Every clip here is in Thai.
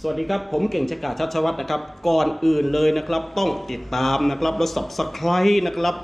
สวัสดีครับ ผมเก่งชกาชัชวัฒน์นะครับ ก่อนอื่นเลยนะครับ ต้องติดตามนะครับ แล้วสับสไครนะครับ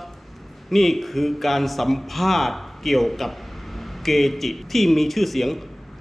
นี่คือการสัมภาษณ์เกี่ยวกับเกจิที่มีชื่อเสียง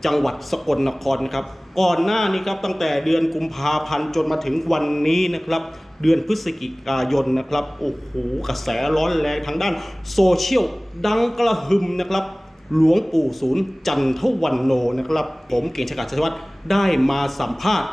จังหวัดสกลนครครับ ก่อนหน้านี้ครับตั้งแต่เดือนกุมภาพันธ์จนมาถึงวันนี้นะครับ เดือนพฤศจิกายนนะครับโอ้โหกระแสร้อนแรงทางด้านโซเชียลดังกระหึ่มนะครับ หลวงปู่ศูนย์จันทวันโนนะครับ ผมเก่งชกาชัชวัฒน์ได้มาสัมภาษณ์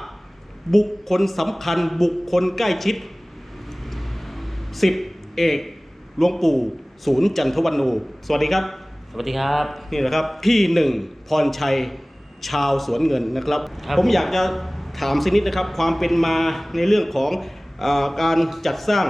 บุคคลสำคัญบุคคลใกล้ชิดสิบเอกหลวงปู่ศูนย์จันทวันโน สวัสดีครับ สวัสดีครับนี่แหละครับ พี่หนึ่งพรชัยชาวสวนเงินนะครับครับผมอยากจะถามสักนิดนะครับ ความเป็นมาในเรื่องของอาการจัดสร้าง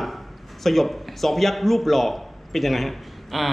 สยบสองพยักษ์รูปหล่อเป็นยังไงฮะอ่า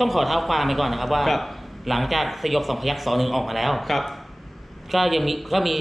ต้องขอเท้าความไปก่อนนะครับว่า ครับ หลังจากสยบสองพยักษ์สอหนึ่งออกมาแล้ว ครับ ก็ยังมีก็มี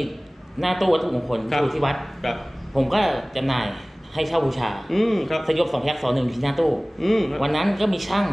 หน้าตู้วัตถุมงคลครับ อยู่ที่วัด ครับ ผมก็จำหน่ายให้เช่าบูชาอืมครับ สยบสองพยักษ์สอหนึ่งที่หน้าตู้ อืมครับวันนั้นก็มีช่าง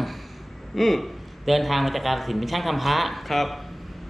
อืมเดินทางมาจากกาฬสินธุ์เป็นช่างทำพระ ครับ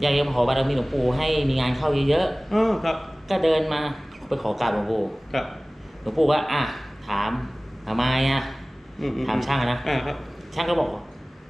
อยากจะขอบารมีหลวงปู่ให้มีงานเข้าเยอะอ๋อครับ ๆ ก็เดินมาไปขอกราบหลวงปู่ ครับหลวงปู่ก็อะถามทำไมอะ อือืถามช่างอะนะ อ่าครับ ช่างก็บอกว่า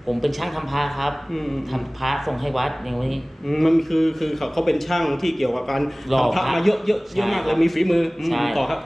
ผมเป็นช่างทำพระครับอืมอืมทำพระส่งให้วัดอย่างนี้ อืมมันคือคือเขาเขาเป็นช่างที่เกี่ยวกับการหล่อทำพระพระมาเยอะเยอะเยอะมากใช่เลยมีฝีมืออืมใช่ ต่อครับ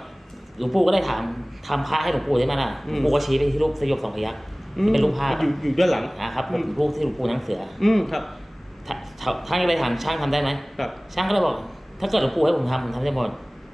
หลวงปู่ก็ได้ถามทำพระให้หลวงปู่ได้ไหมล่ะอืหลม วงปู่ก็ชี้ไปที่รูปสยบสองพยักษ์อืมเป็นรูปภาพอยู่อยู่ด้านหลัง นะครับผมอืม รูปที่หลวงปู่นั่งเสืออืมครับท่าท่าท่านก็เลยถามช่างทำได้ไหมครับ ช่างก็เลยบอก ถ้าเกิดหลวงปู่ให้ผมทำผมทำได้หมด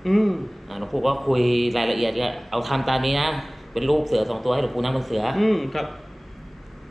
อืมอ่าหลวงปู่ก็คุยรายละเอียดก็เอาทำตามนี้นะเป็นรูปเสือสองตัวให้หลวงปู่นั่งบนเสือออืมครับ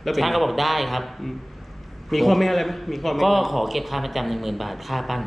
แล้วเป็นช่างก็บอกได้ครับ อืมมีข้อแม้อะไรไหมมีข้อแม้ก็ขอเก็บค่าประจำหนึ่งหมื่นบาท ค่าปั้น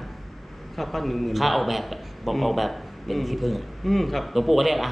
ค่าปั้นหนึ่งหมื่น ค่าออกแบบบอกอืม ออกแบบเป็นอืมที่พึ่งอะอืมครับ หลวงปู่ก็เรียกอะ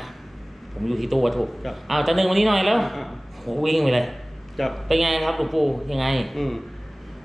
ผมอยู่ที่ตู้วัตถุครับเอาจะหนึ่งวันนี้หน่อยแล้วอ่าโหวิ่งไปเลยครับเป็นไงครับหลวงปู่ยังไงอืม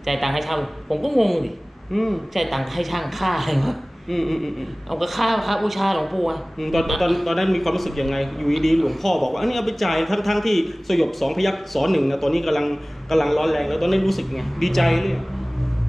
จ่ายตังค์ให้ช่างผมก็งงดิอืมจ่ายตังค์ให้ช่างค่าอะไรวะ อืมอืมอืมอืมเอาก็ค่าพระบูชาหลวงปู่อะอืมตอนตอนตอนนั้นมีความรู้สึกยังไง อยู่ดีๆหลวงพ่อบอกว่าอันนี้เอาไปจ่ายทั้งทั้งที่สยบสองพยักษ์สอนหนึ่งนะตอนนี้กำลังกำลังร้อนแรงแล้วตอนนี้รู้สึกไงดีใจเลยอะ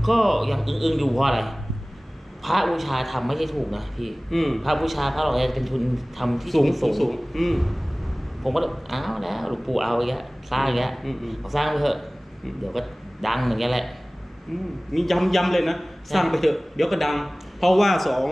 ก็ยังอึ้งๆอยู่เพราะอะไร พระบูชาทำไม่ใช่ถูกนะพี่อืมพระบูชาพระหล่อจะเป็นทุนทำที่สูงสูสูงงสูงอืม ผมก็เลยอ้าวแล้วหลวงปู่เอาอีกแล้วสร้างอีกแล้วอืมอืมเอาสร้างไปเถอะอืมเดี๋ยวก็ดังเหมือนกันแหละ อืมมีย้ำย้ำเลยนะใช่สร้างไปเถอะ เดี๋ยวก็ดัง เพราะว่าสอง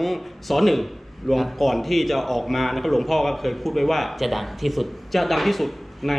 สอนหนึ่งหลวงครับก่อนที่จะออกมานะครับหลวงพ่อก็เคยพูดไว้ว่า จะดังที่สุดจะดังที่สุดใน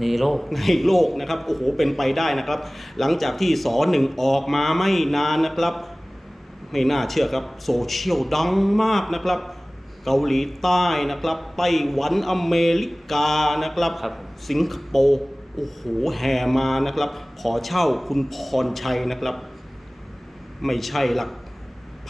ในโลกในโลกนะครับโอ้โหเป็นไปได้นะครับ หลังจากที่สอหนึ่งออกมาไม่นานนะครับ ไม่น่าเชื่อครับโซเชียลดังมากนะครับ เกาหลีใต้นะครับไต้หวันอเมริกานะครับครับผมสิงคโปร์โอ้โหแห่มานะครับ ขอเช่าคุณพรชัยนะครับ ไม่ใช่หลัก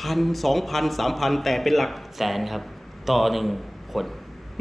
พันสองพันสามพันแต่เป็นหลักแสนครับ ต่อหนึ่งคน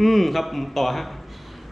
อืมครับอืมต่อฮะ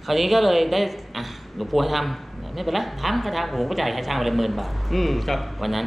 คราวนี้ก็เลยได้อะหลวงปู่ให้ทำไม่เป็นไรทำก็ทำผมก็จ่ายค่าช่างไปเลยหมื่นบาทอืมครับ วันนั้น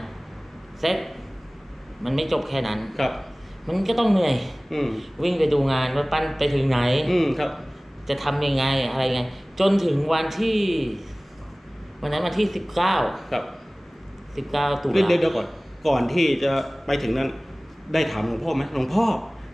เสร็จมันไม่จบแค่นั้นครับ มันก็ต้องเหนื่อย อืมวิ่งไปดูงานว่าปั้นไปถึงไหน อืมครับ จะทำยังไงอะไรยังไง จนถึงวันที่ วันนั้นวันที่สิบเก้าครับสิบเก้าตุเดี๋ยวลา เดี๋ยวเดี๋ยวก่อนก่อนที่จะไปถึงนั้น ได้ถามหลวงพ่อไหมหลวงพ่อ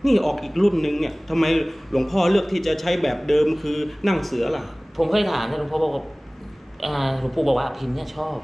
นี่ออกอีกรุ่นหนึ่งเนี่ยทำไมหลวงพ่อเลือกที่จะใช้แบบเดิมคือนั่งเสือล่ะ ผมเคยถามแต่หลวงพ่อบอกว่าอ่าหลวงปู่บอกว่าพิมพ์เนี่ยชอบ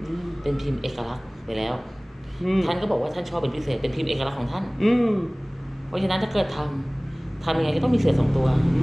อืมเป็นพิมพ์เอกลักษณ์ไปแล้ว อืมท่านก็บอกว่าท่านชอบเป็นพิเศษเป็นพิมพ์เอกลักษณ์ของท่าน อืมเพราะฉะนั้นถ้าเกิดทำทำยังไงก็ต้องมีเสือสองตัว อื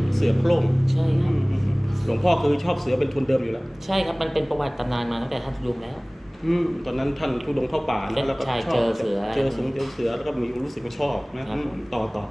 มเสือโคร่งใช่คอืรับมอืมหลวงพ่อคือชอบเสือเป็นทุนเดิมอยู่แล้ว ใช่ครับมันเป็นประวัติตำนานมาตั้งแต่ท่านทุดงแล้ว อืมตอนนั้นท่านทุดงเข้าป่านะแล้วก็ใช่ชอบเจอเสือเจอสูงเจอเสือแล้วก็มีรู้สึกว่าชอบนะครับอืมผมต่อต่อ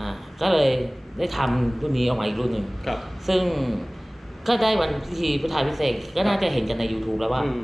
อ่าก็เลยได้ทำรุ่นนี้ออกมาอีกรุ่นหนึ่งครับ ซึ่งก็ได้วันพิธีพุทธาพิเศษกก็น่าจะเห็นกันใน YouTube แล้วว่าอืม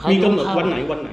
พระมีกำหนดเข้าวันไหนวันไหน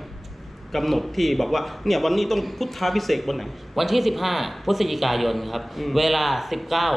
กำหนดที่บอกว่า เนี่ยวันนี้ต้องพุทธาพิเศษกวันไหน วันที่15พฤศจิกายนครับอืมเวลา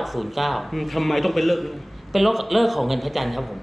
19.09อืมทำไมต้องเป็นเลิกด้วยเป็นเลิกเลิกของเงินพระจันทร์ครับผม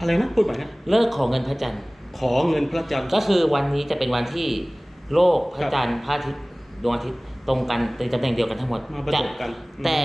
อะไรนะพูดใหม่นะเลิกของเงินพระจันทร์ ขอเงินพระจันทร์ก็คือวันนี้จะเป็นวันที่โลกพระจันทร์พระอาทิตย์ดวงอาทิตย์ตรงกันในตำแหน่งเดียวกันทั้งหมดมาประจะจบกันอืมแต่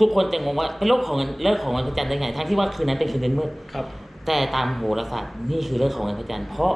ทุกคนจะงงว่าเป็นโลกของเงินเลิกของเงินพระจันทร์ได้ไงทั้งที่ว่าคืนนั้นเป็นคืนเดือนมืดครับ แต่ตามโหราศาสตร์นี่คือเลิกของเงินพระจันทร์เพราะ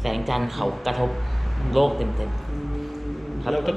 แสงจันทร์เขากระทบโลกเต็มครับแล้วก็ท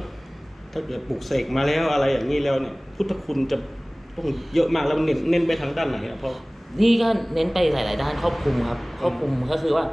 ถ้าเกิดปลูกเสกมาแล้วอะไรอย่างนี้แล้วเนี่ย พุทธคุณจะต้องเยอะมากแล้วเน้นเน้นไปทางด้านไหนอะพ่อนี่ก็เน้นไปหลาย ๆ ด้านครอบคลุมครับ ครอบคลุมก็คือว่า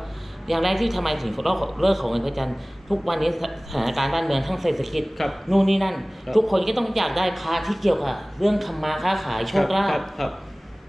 อย่างแรกที่ทำไมถึงเลิกเลิกของเงินพระจันทร์ทุกวันนี้สถานการณ์บ้านเมืองทั้งเศรษฐกิจครับนู่นนี่นั่นครับทุกคนก็ต้องอยากได้พาที่เกี่ยวกับเรื่องทำมาค้าขายโชคลาครัภบครับ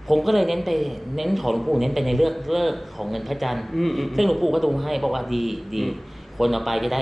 ผมก็เลยเน้นไปเน้นของหลวงปู่เน้นไปในเรื่องเลิกของเงินพระจันทร์อืมอืมซึ่งหลวงปู่ก็ดูให้บอกว่าดีดีอืมคนเอาไปจะได้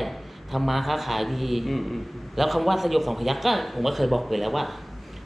ทำมาค้าขายดีอืมอืมแล้วคำว่าสยบสองพยักก็ผมก็เคยบอกไปแล้วว่า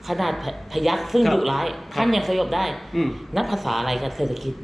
ขนาดพพยักซึ่งครับดุร้ายครับท่านยังสยบได้อืมนับภาษาอะไรกับเศรษฐกิจ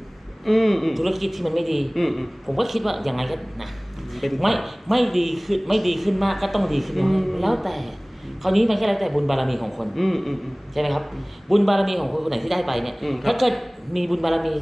อืมอืมธุรกิจที่มันไม่ดี อืมอืมผมก็คิดว่ายังไงก็นะเป็น ไม่ไม่ดีขึ้นไม่ดีขึ้นมากก็ต้องดีขึ้นน้อยอืม แล้วแต่ คราวนี้มันก็แล้วแต่บุญบารมีของคน อืมอืมอืม ใช่ไหมครับ บุญบารมีของคนคนไหนที่ได้ไปเนี่ย อืมครับถ้าเกิดมีบุญบารมี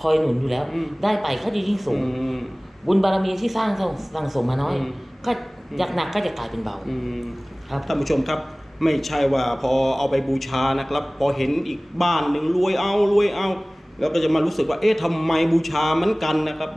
คอยหนุนอยู่แล้ว อืม ได้ไปก็ดียิ่งสูง อืม บุญบารมีที่สร้างสั่งสมมาน้อย อืม ก็อยากหนักก็จะกลายเป็นเบาอืม ครับ ท่านผู้ชมครับไม่ใช่ว่าพอเอาไปบูชานะครับ พอเห็นอีกบ้านหนึ่งรวยเอารวยเอา แล้วก็จะมารู้สึกว่า เอ๊ะทำไมบูชาเหมือนกันนะครับ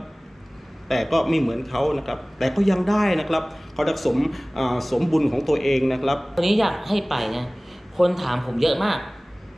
แต่ก็ไม่เหมือนเขานะครับ แต่ก็ยังได้นะครับเขาได้สมอ่าสมบุญของตัวเองนะครับวันนี้อยากให้ไปเนี่ยคนถามผมเยอะมาก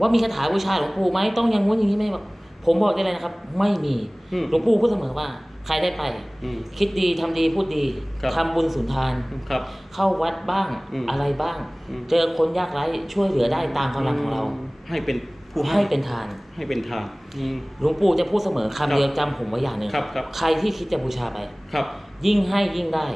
ว่ามีคาถาบูชาหลวงปู่ไหมต้องอย่างงู้นอย่างนี้ไหมบอกผมบอกได้เลยนะครับ ไม่มีอืมหลวงปู่พูดเสมอว่า ใครได้ไปอืมคิดดีทำดีพูดดีครับทำบุญสุนทานครับ เข้าวัดบ้างอืมอะไรบ้างอืมเจอคนยากไร้ช่วยเหลือได้ตามกำลังของเรา ให้เป็น ผู้ให้เป็นทาน ให้เป็นทานอืม หลวงปู่จะพูดเสมอครัคำบเดียวจำผมไว้อย่างหนึ่งครับครับ ใครที่คิดจะบูชาไป ครับ ยิ่งให้ยิ่งได้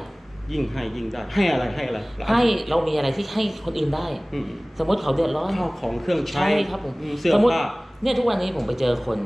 ยิ่งให้ยิ่งได้ ให้อะไรให้อะไรให้เรามีอะไรที่ให้คนอื่นได้ อืมสมมติเขาเดือดร้อน ข้าวของเครื่องใช้ใช่ครับผมอืมเสื้อสมมติผ้า เนี่ยทุกวันนี้ผมไปเจอคน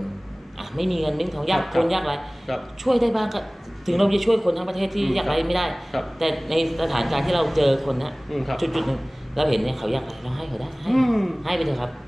อะไม่มีเงินไม่มีทองยากครับ คนยากไร ครับ ช่วยได้บ้างก็ถึงเราจะช่วยคนทั้งประเทศที่อืมยากไรไม่ได้ ครับ แต่ในสถานการณ์ที่เราเจอคนนะอืมครับจุดจุดๆหนึ่งเราเห็นเนี่ยเขายากไรเราให้เขาได้ให้อืม ให้ไปเถอะครับอืมอืม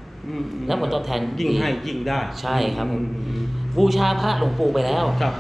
แล้วผลตอบแทนยิ่งดีให้ยิ่งได้ใช่ครับผมอือืมบูชาพระหลวงปู่ไปแล้วครับ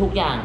ทุกอย่าง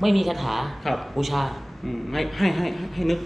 ไม่มีคาถาครับบูชาอืมให้ให้ให้ให้ให้นึก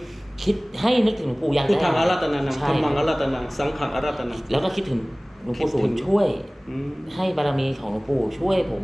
คิดให้นึกถึงหลวงปู่อย่างพุทแรธังกอารัตนานังใช่ธรรมังอารัตนังสังฆังอารัตนังแล้วก็คิดถึงหลวงปู่ศูคิดถึนงย์ช่วยอืมให้บารมีของหลวงปู่ช่วยผม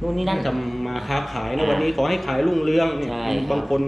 นู่นนี่นั่นให้ทำมาค้าขายนะอ่าวันนี้ขอให้ขายรุ่งเรืองเนี่ยใช่ครับบางคน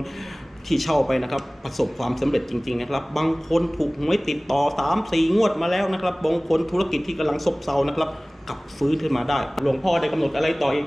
ที่เช่าไปนะครับประสบความสำเร็จจริง ๆ นะครับ บางคนถูกหวยติดต่อ3ามสี่งวดมาแล้วนะครับบางคนธุรกิจที่กำลังซบเซานะครับกลับฟื้นขึ้นมาได้ หลวงพ่อได้กำหนดอะไรต่ออีก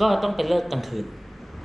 ก็ต้องเป็นเลิกกลางคืน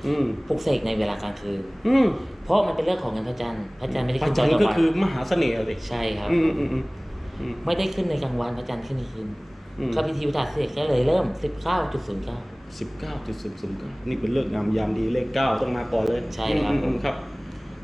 อืมปลุกเสกในเวลากลางคืนอืมเพราะมันเป็นเรื่องของเงินพระจันทร์พระจันทร์ไม่ได้พระขึ้นจันทร์ตอนก็กลางคือวันมหาเสน่ห์เลยใช่ครับอืมอืมอืมอืมไม่ได้ขึ้นในกลางวันพระจันทร์ขึ้นในคืนอืมข้าพิธีพุทธาเสกก็เลยเริ่ม19.09สิบเก้าจุดศูนย์ศูนย์เก้านี่เป็นเลิกษ์งามยามดีเลขเก้าต้องมาก่อนเลย ใช่ครับอืมอืมครับ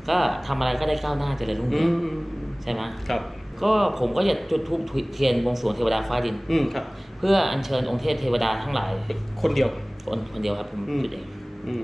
ก็ทำอะไรก็ได้ก้าวหน้าเจริญรุ่งอืเรืองมใช่ไหมครับ ก็ผมก็จะจุดธูปเทียนบวงสรวงเทวดาฟ้าดินอืมครับ เพื่ออัญเชิญองค์เทพเทวดาทั้งหลาย คนเดียวคนคนเดียวครับผมอืมจุดเองอืม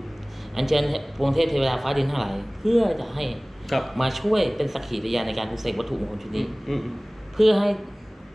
อัญเชิญองค์เทพเทวดาฟ้าดินทั้งหลาย เพื่อจะให้ครับมาช่วยเป็นสักขีพยานในการปลุกเสกวัตถุมงคลชุดนี้อืมอืมเพื่อให้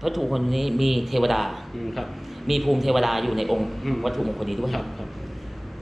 วัตถุมงคลนี้มีเทวดาอืมครับ มีภูมิเทวดาอยู่ในองค์อืมวัตถุมงคลนี้ด้วยครับครับ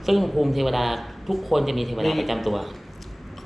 ซึ่งภูมิเทวดาทุกคนจะมีเทวดานี่ประจำตัว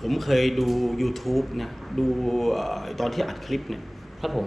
ผมเคยดู YouTube นะดูเอ่อตอนที่อัดคลิปเนี่ยครับผม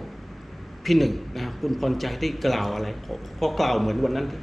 พี่หนึ่งนะคุณพรใจได้กล่าวอะไรขอขอกล่าวเหมือนวันนั้นที่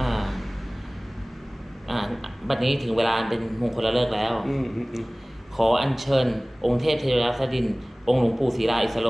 อ่า อ่าบัดนี้ถึงเวลาเป็นมงคลละเลิกแล้วอืมอืมอืมขออัญเชิญ องค์เทพเทวดาสดิน องค์หลวงปู่ศรีราอิสโล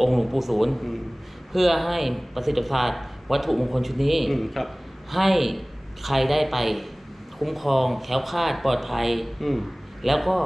องค์หลวงปู่ศูนย์อืมเพื่อให้ประสิทธิภาพวัตถุมงคลชุดนี้อืมครับ ให้ใครได้ไปคุ้มครองแคล้วคลาดปลอดภัยอืม แล้วก็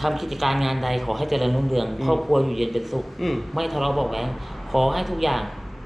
ทำกิจการงานใดขอให้เจริญรุ่งเรืองอืมครอบครัวอยู่เย็นเป็นสุขอืมไม่ทะเลาะเบาะแว้งขอให้ทุกอย่าง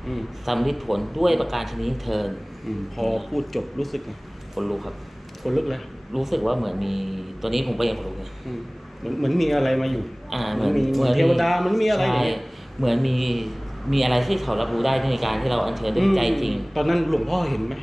อืมสำลิดผลด้วยประการชนิดเทินอืมพอพูดจบรู้สึกไงคนรู้ครับคนลุกเลยรู้สึกว่าเหมือนมีตัวนี้ผมก็ยังคนรู้ไงอืมเหมือนเหมือนมีอะไรมาอยู่ อ่าเหมือนมีเหมือนเทวดาเหมือนมีอะไรใช่เนี่ยเหมือนมีมีอะไรที่เขารับรู้ได้ในการที่เราอัญเชิญด้วยใจจริงอืมตอนนั้นหลวงพ่อเห็นไหม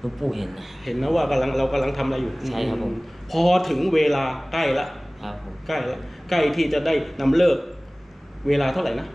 หลวงปู่เห็นนะเห็นนะว่ากำลังเรากำลังทำอะไรอยู่ใช่ครับผม พอถึงเวลาใกล้ละครับผมใกล้ละใกล้ที่จะได้นำเลิก เวลาเท่าไหร่นะ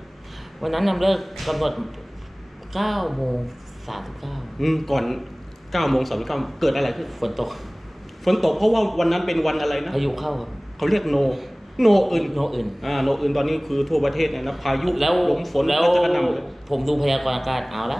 วันนั้นนำเลิกกำหนด9โมง39อืมก่อนเก้าโมงสามเก้าเกิดอะไรขึ้น ฝนตกฝนตกเพราะว่าวันนั้นเป็นวันอะไรนะพายุเข้าครับเขาเรียกโน โนอื่นโนอื่น อ่าโนอื่นตอนนี้คือทั่วประเทศเนี่ยนะพายุแล้วลมฝนแล้วก็จะกระหน่ำเลยผมดูพยากรณ์อากาศเอาละ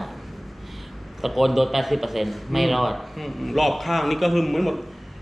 ตะโกนโดน80%ไม่รอดอืมอืมรอบข้างนี่ก็หึมเหมือนหมด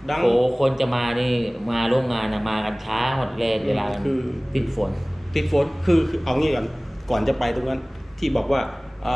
ดัง โอ้คนจะมานี่มาร่วมงานนะมากันช้าหมดเลยเวลาคือ ติดฝนตติดฝนคือคือเอางี้ก่อนก่อนจะไปตรงนั้นที่บอกว่าอ่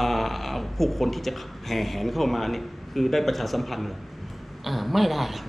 าผู้คนที่จะแห่แหนเข้ามาเนี่ยคือได้ประชาสัมพันธ์เหรออ่าไม่ได้ครับ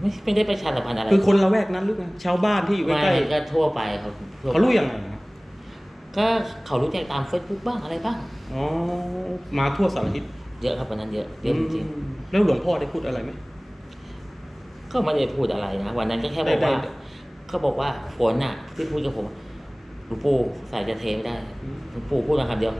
ไม่ไม่ได้ประชาสัมพันธ์อะไรคือคนละแวกนั้นหรือไงชาวบ้านที่อยู่ไม่ใกล้ก็ทั่วไปครับทั่วๆไปเขารู้ยังไงนะก็เขารู้จักตามเฟซบุ๊กบ้างอะไรบ้าง อ๋อมาทั่วสารทิศเยอะครับวันนั้นเยอะเยอะจริงอืมแล้วหลวงพ่อได้พูดอะไรไหมๆ ก็ไม่ได้พูดอะไรนะวันนั้นก็แค่บอกได้ว่าได้เขาบอกว่าฝนน่ะ ที่พูดกับผมหลวงปู่ใส่จะเทไม่ได้อืมหลวงปู่พูดมาคำเดียว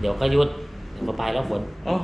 เดี๋ยวก็หยุดเดี๋ยวก็ไปแล้วฝนอ๋อ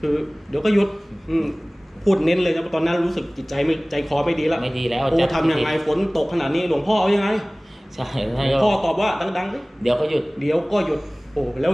คือเดี๋ยวก็หยุด อืมพูดเน้นเลยนะตอนนั้นรู้สึกจิตใจไม่ใจคอไม่ดีแล้วไม่ดีแล้วโอ้จัดทำยังไงฝนตกขนาดนี้หลวงพ่อเอายังไงใช่หใช่ลวงก็พ่อตอบว่าดังๆดิเดี๋ยวก็หยุดเดี๋ยวก็หยุดโอ้แล้ว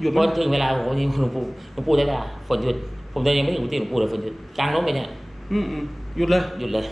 หยุดพไหมอถึงเวลาผมวันนี้หลวงปู่หลวงปู่ได้เวลาฝนหยุด ผมเดินยังไม่ถึงกุฏิหลวงปู่เลยฝนหยุดกลางร่มไปเนี่ย อืมอืม หยุดเลย หยุดเลย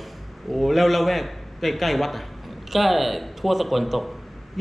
โอ้แล้วละแวกใกล้ๆวัดอะ ก็ทั่วสกลตก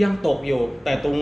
ยังตกอยู่ แต่ตรง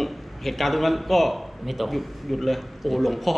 เหตุการณ์ตรงนั้นก็ไม่ตกหยุดหยุดเลย โอ้หลวงพ่อ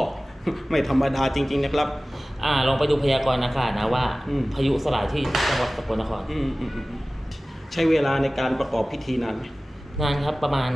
ไม่ธรรมดาจริง ๆ นะครับ อ่า ลองไปดูพยากรณ์อากาศนะว่า อืม พายุสลายที่จังหวัดสกลนคร อืมอืมอืมอืมใช้เวลาในการประกอบพิธีนานไหมนานครับประมาณ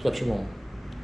เกือบชั่วโมง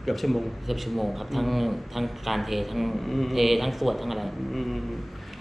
เกือบชั่วโมง เกือบชั่วโมงครับ ทั้งทั้งการเททั้งอืม เททั้งสวดทั้งอะไร อืม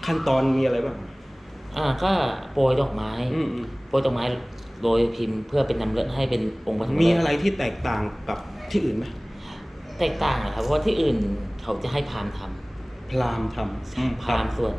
ขั้นตอนมีอะไรบ้าง อ่าก็โปรยดอกไม้อืมอืมโปรยดอกไม้โดยพิมพ์เพื่อเป็นนำเลือให้เป็นองค์ปฐมมีฤกษ์อะไรที่แตกต่างกับที่อื่นไหมแตกต่างนะครับเพราะว่าที่อื่นเขาจะให้พราหมณ์ทพราหมณ์ทำำพราหมณ์สวด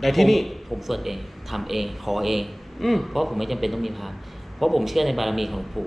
แต่ที่นี่ ผมผมสวดเองทำเองขอเอง อืมเพราะผมไม่จำเป็นต้องมีพราหมณ์เพราะผมเชื่อในบารมีของหลวงปู่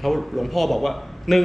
เขาหลวงพ่อบอกว่าหนึ่ง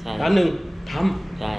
ใช่ร้านหนึ่งทใช่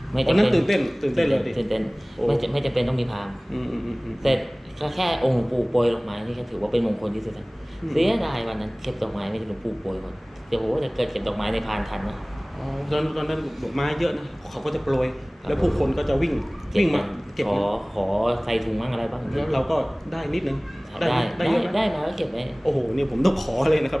ไม่วันจำนั้นเป็นตื่นเต้นตื่นเต้นเลยดิตื่นเต้นโอ้ ไม่จะไม่จำเป็นต้องมีพราหมณ์ำอืมอืมอืมอืมแต่ ก็แค่องค์หลวงปู่โปรยดอกไม้นี่ก็ถือว่าเป็นมงคลที่สุดแล้วอืมเสียดายวันนั้นเก็บดอกไม้ไม่ได้หลวงปู่โปรยหมดเดี๋ยวโอ้โหจะเกิดเก็บดอกไม้ในพานทันนะอ๋อตอนตอนนั้นดอกไม้เยอะนะเขาก็จะโปรยครับแล้วผู้คนก็จะวิ่งวิ่งมาเก็บขอมาขอใส่ถุงมั่งอะไรบ้างแล้วเราก็ได้นิดนึงครับได้ได้ไหมได้ได้เยอะไหมได้มาก็เก็บไว้โอ้โหนี่ผมต้องขอเลยนะครับ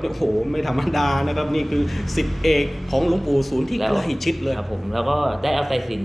โอ้โหไม่ธรรมดานะครับ นี่คือสิทธิเอกของหลวงปู่ศูนย์ที่แล้วใกล้ชิดเลยครับผมแล้วก็ได้เอาสายสิญ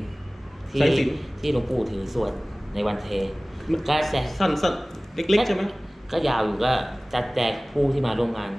จนที่สายสิญจนที่หลวงปู่ถือสวดในวันเทมัน ก็แจกสั้นสั้นเล็กๆใช่ไหมก็ยาวอยู่ก็จัดแจกผู้ที่มาร่วมงาน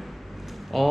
อ๋อ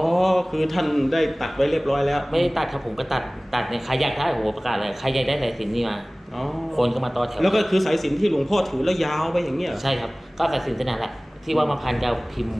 คือท่านได้ตัดไว้เรียบร้อยแล้ว ไม่ได้ตัดครับผมก็ตัดตัดเนี่ยใครอยากได้โอ้โหประกาศเลยใครอยากได้สายสิญจนนี่มาอ๋อคนก็มาต่อแถว แล้วก็คือสายสิญจนที่หลวงพ่อถือแล้วยาวไปอย่างเงี้ยเหรอใช่ครับ ก็สายสิญจนนั่นแหละที่ว่ามาพันกับพิมพ์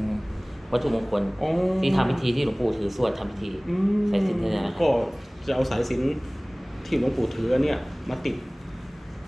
วัตถุมงคลอ๋อที่ทำพิธีที่หลวงปู่ถือสวดทำพิธีอืมสายสิญจนเนี่ยนะครับก็จะเอาสายสิญจนที่หลวงปู่ถือเนี่ยมาติด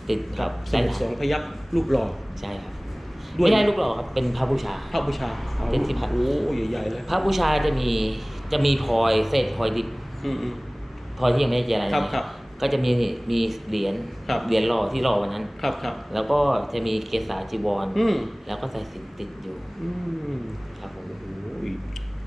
ติดกับได้สมุดสองพยัก รูปหล่อใช่ครับด้วยไม่ได้ลูกหล่อครับเป็นพระบูชาพระบูชาเป็นที่พระโอ้ใหญ่ๆเลยพระบูชาจะมีจะมีพลอยเศษพลอยดิบอืมอืมพลอยที่ยังไม่ได้เจรอะไรครับนะครับก็จะมีมีเหรียญครับเหรียญหล่อที่หล่อวันนั้นครับครับ แล้วก็จะมีเกศาจีวรอืมแล้วก็ใส่สิญจนติดอยู่อืมครับผมโอ้ย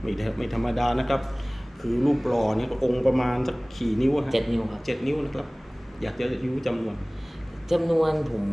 ไม่ธรไม่ธรรมดานะครับ คือรูปหล่อเนี่ยก็องค์ประมาณสักขี่นิ้วอะฮะเจ็ดนิ้วครับเจ็ดนิ้วนะครับ อยากจะรู้จำนวน จำนวนผม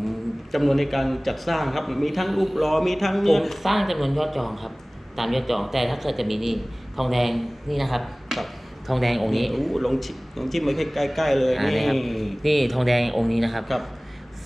จำนวนในการจัดสร้างครับ มีทั้งรูปหล่อมีทั้งผเนื้อมสร้างจำนวนยอดจองครับ ตามยอดจองแต่ถ้าเกิดจะมีนี่ทองแดงนี่นะครับ ครับทองแดงองค์นี้ โอ้ลองชิลองจิ้มไปใกล้ๆเลยอ่านี่นะครับนี่ทองแดงองค์นี้นะครับ ครับ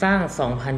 สร้าง 2,000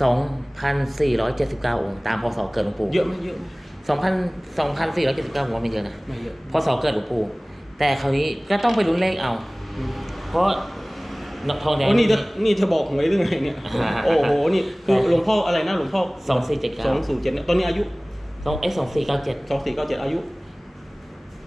2,479 องค์ ตามพศเกิดหลวงปู่เยอะไหมเยอะไหม2,000 2,479ผมว่าไม่เยอะนะไม่เยอะพศเกิดหลวงปู่แต่คราวนี้ก็ต้องไปลุ้นเลขเอา อืมเพราะ ทองแดง โอ้นี่จะนี่จะบอกหวยหรือไงเนี่ยอ่า โอ้โหนี่คือหลวงพ่ออะไรนะหลวงพ่อสองสี่เจ็ดเก้าสองสู่เจ็ดเนี่ยตอนนี้อายุสองไอ้สองสี่เก้าเจ็ดสองสี่เก้าเจ็ดอายุ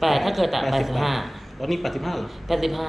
แปดถ้าเกิดแต่แปดสิบห้าตอนนี้แปดสิบห้าเหรอแปดสิบห้า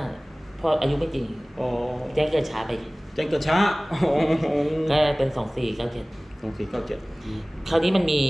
พออายุไม่จริง อ๋อแจ้งเกิดช้าไปแจ้งเกิดช้าอ๋อก็เป็นสองสี่เก้าเจ็ดสองสี่เก้าเจ็ด คราวนี้มันมี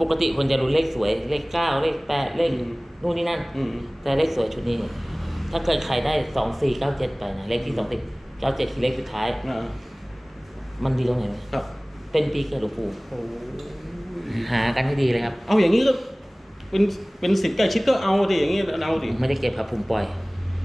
ปกติคนจะรู้เลขสวยเลขเก้าเลขแปดเลขอืม นู่นนี่นั่น อืมแต่เลขสวยชุดนี้ ถ้าเกิดใครได้สองสี่เก้าเจ็ดไปนะเลขที่สองสี่เก้าเจ็ดคือเลขสุดท้าย อ่ามันดีตรงไหนไหมครับเป็นปีเกิดหลวงปู่โอ้หากันให้ดีเลยครับ เอาอย่างนี้ก็เป็นเป็นสิทธิ์ใกล้ชิดก็เอาดิอย่างนี้เอาดิไม่ได้เก็บครับผมปล่อย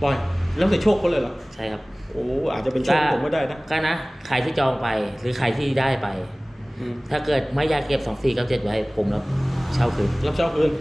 ปล่อยแล้วแต่โชคเขาเลยเหรอใช่ครับโอ้อาจจะเป็นโชคผมก็ได้นะก็นะใครที่จองไปหรือใครที่ได้ไป อืมถ้าเกิดไม่อยากเก็บสองสี่เก้าเจ็ดไว้ผมรับเช่าคืน รับเช้าคืน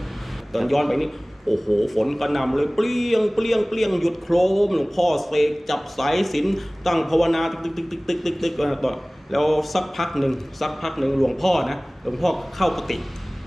ตอนย้อนไปนี่ โอ้โห ฝนก็นำเลยเปรี้ยงเปรี้ยงเปรี้ยงหยุดโครมหลวงพ่อเสกจับสายสินตั้งภาวนาตึกตึกตึกตึกตึกตึกตึกต่อแล้วสักพักหนึ่งสักพักหนึ่งหลวงพ่อนะหลวงพ่อเข้ากุฏิ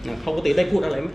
นะเข้ากุฏิได้พูดอะไรไหม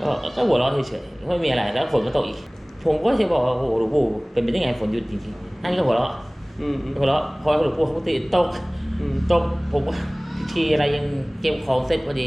ก็ก็หัวเราะเฉยๆไม่มีอะไรแล้วฝนก็ตกอีก ผมก็จะบอกว่าโอ้โหหลวงปู่เป็นไปได้ไงฝนหยุดจริงๆท่นก็หัวเราะหัวเราะพอหลวงปู่เขาปกติตกตกผมว่าพิธีอะไรยังเก็บของเสร็จพอดี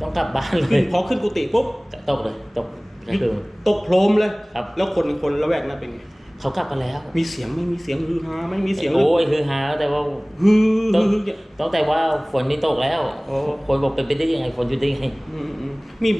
ต้องกลับบ้านเลยพอขึ้นกุฏิปุ๊บตกเลยตก ก็คือ ตกโครมเลยครับ แล้วคนคนละแวกนั้นเป็นไงเขากลับมาแล้ว มีเสียงไม่มีเสียงฮือฮาไม่มีเสียงโอ้ยคือหาแต่ว่าฮือต้องฮือเนี่ยตั้งแต่ว่าฝนไม่ตกแล้วโอ้คนบอกเป็นไปได้ยังไงฝนหยุดได้ยังไงอืมอืมมี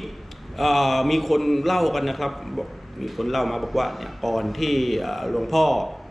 เอ่อมีคนเล่ากันนะครับบอกมีคนเล่ามาบอกว่าเนี่ยก่อนที่เอ่อหลวงพ่อ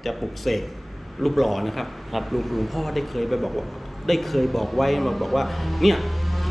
จะปลุกเสกรูปหล่อนะครับครับหลวงหลวงพ่อได้เคยไปบอกว่า ได้เคยบอกไว้มาบอกว่า เนี่ย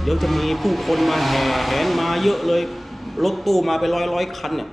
เดี๋ยวจะมีผู้คนมาแห่แหนมาเยอะเลย รถตู้มาไปร้อยร้อยคันเนี่ย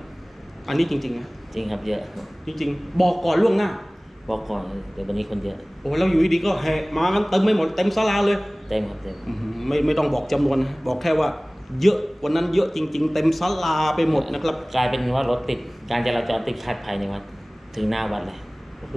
อันนี้จริงๆนะจริงครับเยอะ จริง ๆ บอกก่อนล่วงหน้า บอกก่อนเดี๋ยววันนี้คนเยอะโอ้แล้วอยู่ดีๆก็แห่มากันเต็มไม่หมดเต็มศาลาเลยเต็มครับเต็มอื้อหือไม่ไม่ต้องบอกจำนวนนะบอกแค่ว่า เยอะวันนั้นเยอะจริง ๆ เต็มศาลาไปหมดนะครับกลายเป็นว่ารถติดการจราจรติดขัดภายในวัดถึงหน้าวัดเลย โอ้โห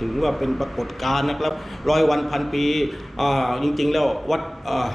ถึงว่าเป็นปรากฏการณ์นะครับร้อยวันพันปีอ่าจริง ๆ แล้ววัดอ่า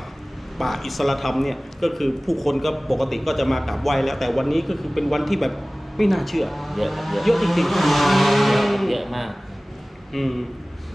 ป่าอิสรธรรมเนี่ยก็คือผู้คนก็ปกติก็จะมากราบไหว้แล้ว แต่วันนี้ก็คือเป็นวันที่แบบไม่น่าเชื่อ เยอะครับเยอะเยอะจริงเยอะมากๆอืม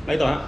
ไปต่อฮะ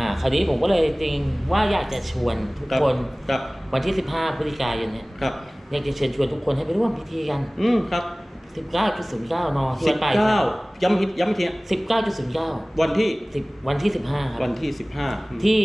อ่า คราวนี้ผมก็เลยจริงว่าอยากจะชวนทุกครับคนครับวันที่ 15พฤศจิกายนเนี่ยครับอยากจะเชิญชวนทุกคนให้ไปร่วมพิธีกัน อืมครับ19.09นที่สิวับดป่าเก้าย้ำฮิตย้ำอีกทีฮะ19.09วันที่10วันที่15ครับวันที่สิบห้าที่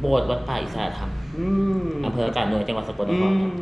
โบสถ์วัดป่าอิสระธรรม อืมอำเภออากาศหน่วยจังหวัดสกลนอืครมครับ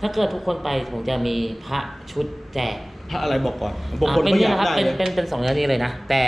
ถ้าเกิดทุกคนไปผมจะมีพระชุดแจกพระอะไรบอกก่อนบางอ่าคนเป็นก็อเนี่ยยากนะครับได้เป็นเลยเป็นเป็นสองเนื้อนี้เลยนะ แต่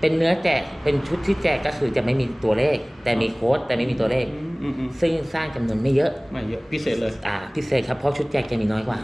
เป็นเนื้อแจกเป็นชุดที่แจกก็คือจะไม่มีตัวเลข แต่มีโค้ดแต่ไม่มีตัวเลขอืมอืมอืมซึ่งสร้างจำนวนไม่เยอะ ไม่เยอะพิเศษเลย อ่าพิเศษครับเพราะชุดแจกจะมีน้อยกว่า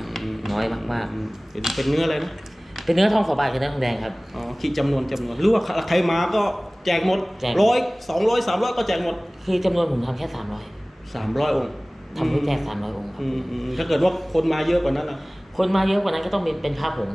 น้อยมากอืเป็นเป็นเนื้ออะไรนะๆ เป็นเนื้อทองฝาบาทกับเนื้อทองแดงครับ อ๋อคิดจำนวนจำนวนหรือว่าใครมาก็แจกหมดแจก ร้อยสองร้อยสามร้อยก็แจกหมดคือจำนวนผมทำแค่300สามร้อยองค์ทำเพื่อแจก300องค์ครับ อืมอืมถ้าเกิดว่าคนมาเยอะกว่านั้นนะคนมาเยอะกว่านั้นก็ต้องเป็นเป็นพระผง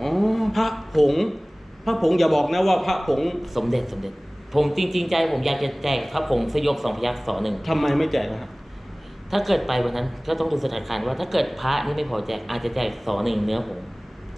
อ๋อพระผง พระผงอย่าบอกนะว่าพระผงสมเด็จสมเด็จ ผมจริง ๆ ใจผมอยากจะแจกพระผงสยบสองพยักษ์สอหนึ่ง ทำไมไม่แจกนะครับถ้าเกิดไปวันนั้นก็ต้องดูสถานการณ์ว่าถ้าเกิดพระนี่ไม่พอแจกอาจจะแจกสอหนึ่งเนื้อผง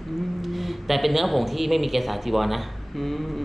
อืม แต่เป็นเนื้อผงที่ไม่มีเกสาจีวรนะ อืม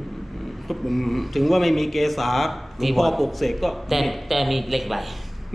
อืมถึงว่าไม่มีเกษาหลวงพ่อปลุกเสกก็แต่แต่มีเหล็กไหล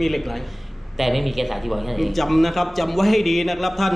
มีเหล็กไหลแต่ไม่มีเกสาจีวรแค่นั้นเองจำนะครับจำไว้ให้ดีนะครับ ท่าน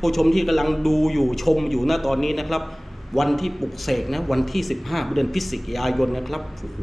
ผู้ชมที่กำลังดูอยู่ชมอยู่ณตอนนี้นะครับ วันที่ปลุกเสกนะวันที่ 15เดือนพฤศจิกายนนะครับโอ้โห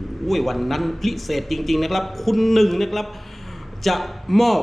วันนั้นพิเศษจริง ๆนะครับ คุณหนึ่งนะครับ จะมอบ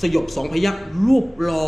สยบสองพยักรูปรอ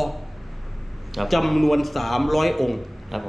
จำนวน 300 องค์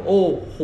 โอ้โห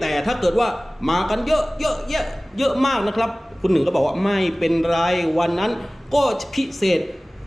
แต่ถ้าเกิดว่ามากันเยอะเยอะเยอะเยอะมากนะครับ คุณหนึ่งก็บอกว่าไม่เป็นไรวันนั้น ก็พิเศษ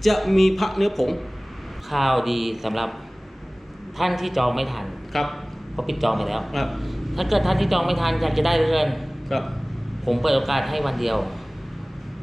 จะมีพระเนื้อผงข่าวดีสำหรับท่านที่จองไม่ทันครับเพราะปิดจองไปแล้วครับ ถ้าเกิดท่านที่จองไม่ทันอยากจะได้เหลือเกินครับ ผมเปิดโอกาสให้วันเดียว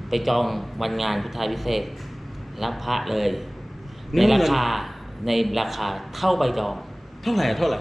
ไปจองวันงานพุทธาพิเศษกรับพระเลยในเนื้อเงินราคาในราคาเท่าใบจอง เท่าไหร่เท่าไหร่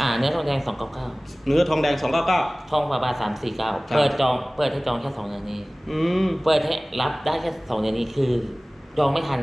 อ่าเนื้อทองแดงสองเก้าเก้าเนื้อทองแดงสองเก้าเก้า ทองฝาบาทสามสี่เก้าครับ เปิดจองเปิดให้จองแค่สองเดือนนี้ อืม เปิดให้รับได้แค่สองเดือนนี้คือ จองไม่ทัน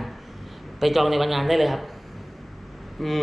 ไปจองในวันงานได้เลยครับ อื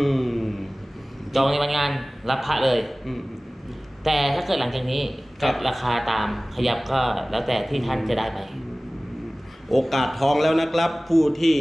ม จองในวันงานรับพระเลย อืม แต่ถ้าเกิดหลังจากนี้ครับ ราคาตามขยับก็แล้วแต่ที่ท่านจะได้ไป โอกาสทองแล้วนะครับ ผู้ที่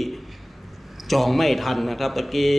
จองไม่ทันนะครับตะกี้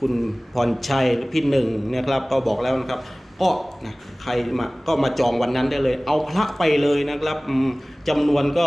คุณพรชัยหรือพี่หนึ่งเนะครับก็บอกแล้วนะครับก็นะใครมาก็มาจองวันนั้นได้เลย เอาพระไปเลยนะครับอืมจำนวนก็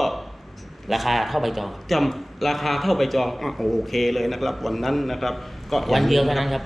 ราคาเท่าใบจองจำราคาเท่าไปจองอะโอเคเลยนะครับ วันนั้นนะครับ ก็วันเดียวเท่านั้นครับ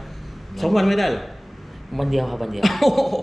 สองวันไม่ได้เหรอวันเดียวครับวันเดียวโอ้โห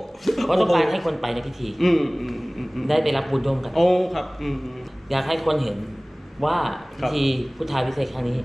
เพราะต้องการให้คนไปในพิธี อืมอืมอืมอืมได้ไปรับบุญร่วมกัน โอ้ครับ อืมอืมอยากให้คนเห็นว่าครัพิบธีพุทธาพิเศษกครั้งนี้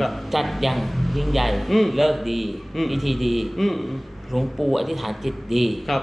ครับจัดอย่างยิ่งใหญ่อืมเลิกดีอืม พิธีดีอืมอืมหลวงปู่อธิษฐานจิตดี ครับ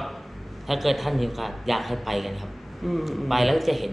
ถ้าเกิดท่านมีโอกาสอยากให้ไปกันครับ อืมไปแล้วจะเห็น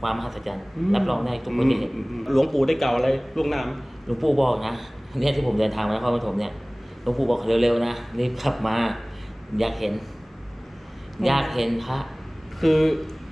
ความมหัศจรรย์อืม รับรองได้ทุกคนจะเห็นอืมอืมหลวงปู่ได้กล่าวอะไรล่วงหน้าไหมหลวงปู่บอกนะเนี่ยที่ผมเดินทางมานครปฐมเนี่ยหลวงปู่บอกเร็วๆนะรีบขับมา อยากเห็น อยากเห็นพระคือ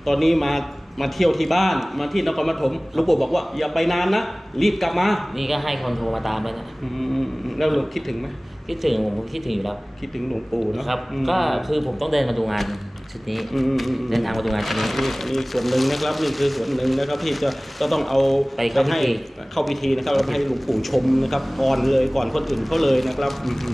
ตอนนี้มา มาเที่ยวที่บ้านมาที่นครปฐมหลวงปู่บอกว่าอย่าไปนานนะรีบกลับมานี่ก็ให้คนโทรมาตามแล้วนะอืมอืมอืมแล้วหลวงคิดถึงไหมคิดถึงผมคิดถึงอยู่แล้วคิดถึงหลวงปู่เนอะนะครับ อืมก็คือผมต้องเดินมาดูงานชุดนี้อืมอืมอืมอืม เดินทางมาดูงานชุดนี้ นี่นี่ส่วนหนึ่งนะครับนี่คือส่วนหนึ่งนะครับที่จะก็ต้องเอาไปเข้าพิธี ให้เข้าพิธีนะครับแล้วให้หลวงปู่ชมนะครับก่อนเลยก่อนคนอื่นเขาเลยนะครับอื้อหื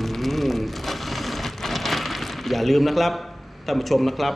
ออย่าลืมนะครับท่านผู้ชมนะครับ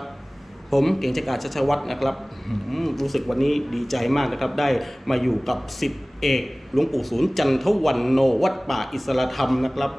ผมเก่งจักราชชัชวัฒน์นะครับอื้อหือรู้สึกวันนี้ดีใจมากนะครับ ได้มาอยู่กับสิทธิเอกหลวงปู่ศูนย์จันทวันโนวัดป่าอิสระธรรมนะครับ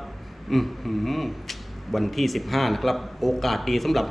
อือหือวันที่ 15 นะครับ โอกาสดีสำหรับ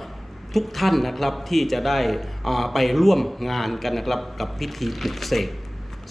ทุกท่านนะครับที่จะได้อ่าไปร่วมงานกันนะครับ กับพิธีปลุกเสก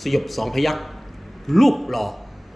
สยบสองพยักรูปหล่อ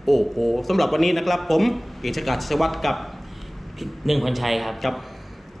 โอ้โหสำหรับวันนี้นะครับ ผมเอกชกาศชวัตกับหนึ่งคนชัยครับกับ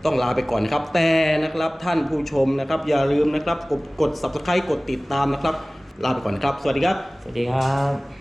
ต้องลาไปก่อนครับ แต่นะครับท่านผู้ชมนะครับ อย่าลืมนะครับ กดกด subscribe กดติดตามนะครับ ลาไปก่อนครับ สวัสดีครับ สวัสดีครับ